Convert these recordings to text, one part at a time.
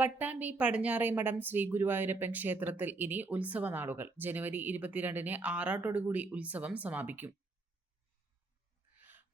പട്ടാമ്പി പടിഞ്ഞാറേമഠം ശ്രീ ഗുരുവായൂരപ്പൻ ക്ഷേത്രത്തിൽ ഇനി ഉത്സവ നാളുകൾ ജനുവരി ഇരുപത്തിരണ്ടിന് ആറാട്ടോടുകൂടി ഉത്സവം സമാപിക്കും.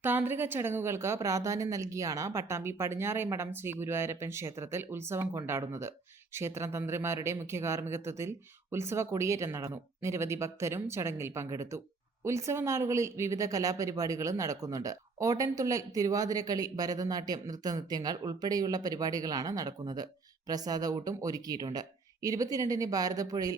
താന്ത്രിക ചടങ്ങുകൾക്ക് പ്രാധാന്യം നൽകിയാണ് പട്ടാമ്പി പടിഞ്ഞാറേമഠം ശ്രീ ഗുരുവായൂരപ്പൻ ക്ഷേത്രത്തിൽ ഉത്സവം കൊണ്ടാടുന്നത്. ക്ഷേത്രം തന്ത്രിമാരുടെ മുഖ്യ കാർമ്മികത്വത്തിൽ ഉത്സവ കൊടിയേറ്റം നടന്നു. നിരവധി ഭക്തരും ചടങ്ങിൽ പങ്കെടുത്തു. ഉത്സവ നാളുകളിൽ വിവിധ കലാപരിപാടികളും നടക്കുന്നുണ്ട്. ഓട്ടൻതുള്ളൽ തിരുവാതിരക്കളി ഭരതനാട്യം നൃത്തനൃത്യങ്ങൾ ഉൾപ്പെടെയുള്ള പരിപാടികളാണ് നടക്കുന്നത്. പ്രസാദ ഊട്ടും ഒരുക്കിയിട്ടുണ്ട്. ഇരുപത്തിരണ്ടിന് ഭാരതപ്പുഴയിൽ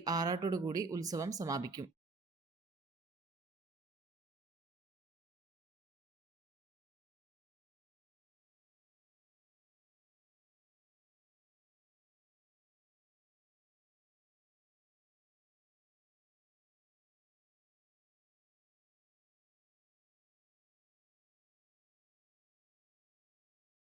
ആറാട്ടോടുകൂടി ഉത്സവം സമാപിക്കും.